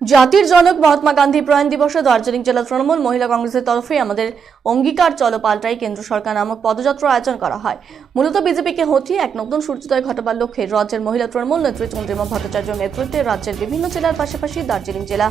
জাতির জনক মহাত্মা গান্ধী প্রয়াণ দিবসে দার্জিলিং জেলা তৃণমূল মহিলা কংগ্রেসের তরফে আমাদের অঙ্গীকার চলো পাল্টাই কেন্দ্র সরকার নামক পদযাত্রার আয়োজন করা হয়। মূলত বিজেপিকে হটিয়ে এক নতুন সূর্যোদয় ঘটাবার লক্ষ্যে রাজ্যের মহিলা তৃণমূল নেত্রী চন্দ্রিমা ভট্টাচার্য নেতৃত্বে রাজ্যের বিভিন্ন জেলার পাশাপাশি দার্জিলিং জেলা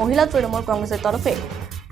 মহিলা তৃণমূল কংগ্রেসের তরফে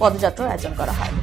পদযাত্রার আয়োজন করা হয়।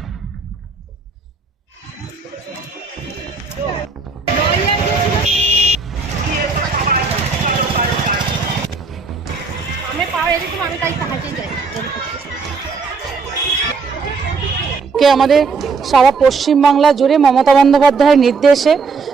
কে আমাদের সারা পশ্চিমবাংলা জুড়ে মমতা বন্দ্যোপাধ্যায়ের নির্দেশে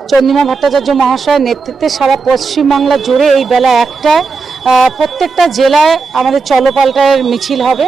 চন্দ্রিমা ভট্টাচার্য মহাশয়ের নেতৃত্বে সারা পশ্চিমবাংলা জুড়ে এই বেলা একটায় আহ, প্রত্যেকটা জেলায় আমাদের চলপাল্টায়ের মিছিল হবে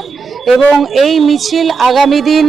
এবং এই মিছিল আগামী দিন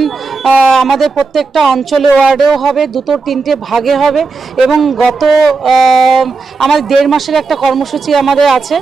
আমাদের প্রত্যেকটা অঞ্চলে ওয়ার্ডেও হবে দুটো তিনটে ভাগে হবে এবং গত আমাদের দেড় মাসের একটা কর্মসূচি আমাদের আছে।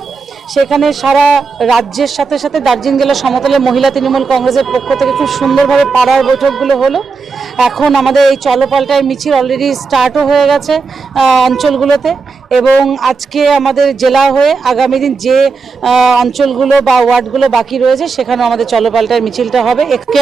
সেখানে সারা রাজ্যের সাথে সাথে দার্জিলিং জেলা সমতলে মহিলা তৃণমূল কংগ্রেসের পক্ষ থেকে খুব সুন্দরভাবে পাড়ার বৈঠকগুলো হলো। এখন আমাদের এই চলপাল্টায় মিছিল অলরেডি স্টার্টও হয়ে গেছে অঞ্চলগুলোতে। এবং আজকে আমাদের জেলা হয়ে আগামী দিন যে অঞ্চলগুলো বা ওয়ার্ডগুলো বাকি রয়েছে, সেখানেও আমাদের চলপাল্টায় মিছিলটা হবে। একে